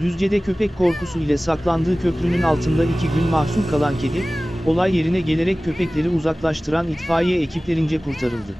Düzce'de köpek korkusu ile saklandığı köprünün altında iki gün mahsur kalan kedi, olay yerine gelerek köpekleri uzaklaştıran itfaiye ekiplerince kurtarıldı.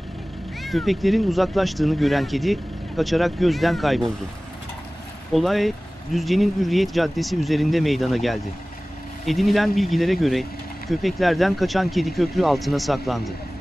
Köpeklerin uzaklaştığını gören kedi, kaçarak gözden kayboldu. Olay, Düzce'nin Hürriyet Caddesi üzerinde meydana geldi. Edinilen bilgilere göre, köpeklerden kaçan kedi köprü altına saklandı.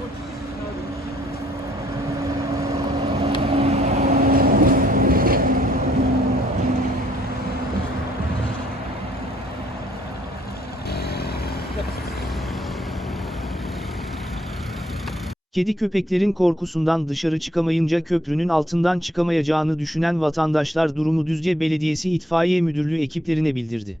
Kedi köpeklerin korkusundan dışarı çıkamayınca köprünün altından çıkamayacağını düşünen vatandaşlar durumu Düzce Belediyesi İtfaiye Müdürlüğü ekiplerine bildirdi.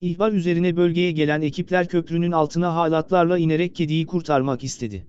İhbar üzerine bölgeye gelen ekipler köprünün altına halatlarla inerek kediyi kurtarmak istedi.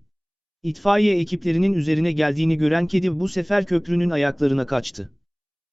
İtfaiye ekiplerinin üzerine geldiğini gören kedi bu sefer köprünün ayaklarına kaçtı.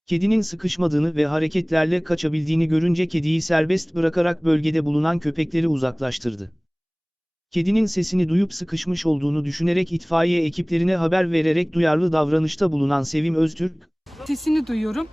Kedinin sıkışmadığını ve hareketlerle kaçabildiğini görünce kediyi serbest bırakarak bölgede bulunan köpekleri uzaklaştırdı. Kedinin sesini duyup sıkışmış olduğunu düşünerek itfaiye ekiplerine haber vererek duyarlı davranışta bulunan Sevim Öztürk, Sesini duyuyorum.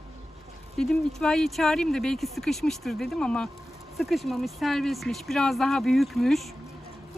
Dedim itfaiye çağırayım da belki sıkışmıştır dedim ama sıkışmamış, serbestmiş, biraz daha büyükmüş.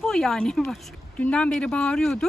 Bu yani. Başka. Dünden beri bağırıyordu.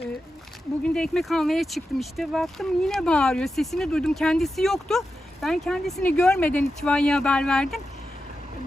Ee, Bugün de ekmek almaya çıktım işte. Baktım yine bağırıyor. Sesini duydum. Kendisi yoktu. Ben kendisini görmeden itfaiyeye haber verdim.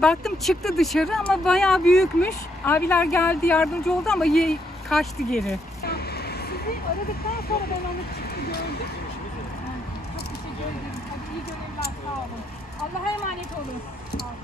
Baktım çıktı dışarı ama bayağı büyükmüş. Abiler geldi yardımcı oldu ama ye- kaçtı geri. Sizi aradıktan sonra ben onu çıktı gördüm. Çok teşekkür ederim. Hadi iyi görevler sağ olun. Allah'a emanet olun. Sağ olun.